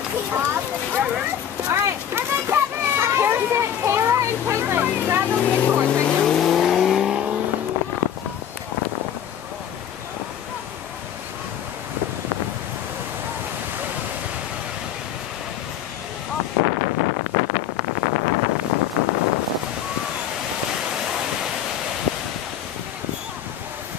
起床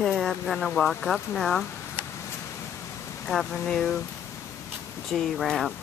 gonna walk up now. Avenue G ramp.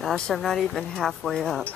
Gosh, I'm not even halfway up.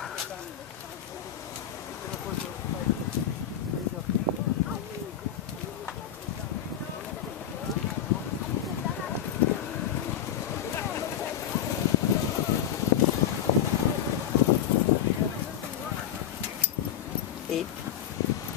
Eight.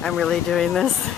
I'm really doing this.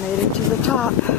Made it to the top. Okay.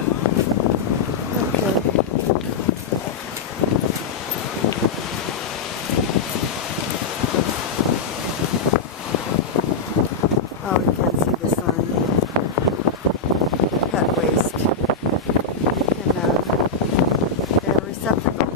Oh, you can't see the sign. Pet waste. You can, uh, they're a receptacle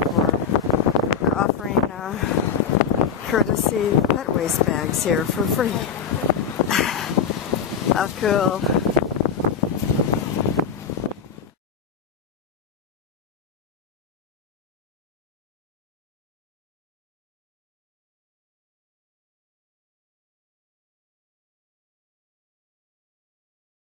for offering uh, courtesy pet waste bags here for free. How cool.